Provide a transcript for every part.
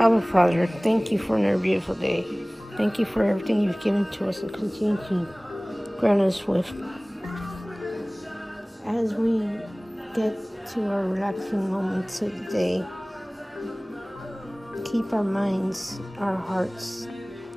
Abba Father, thank you for another beautiful day. Thank you for everything you've given to us and continue to grant us with. As we get to our relaxing moments of the day, keep our minds, our hearts,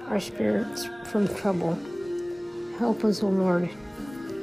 our spirits from trouble. Help us, O Lord.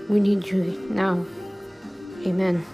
We need you now. Amen.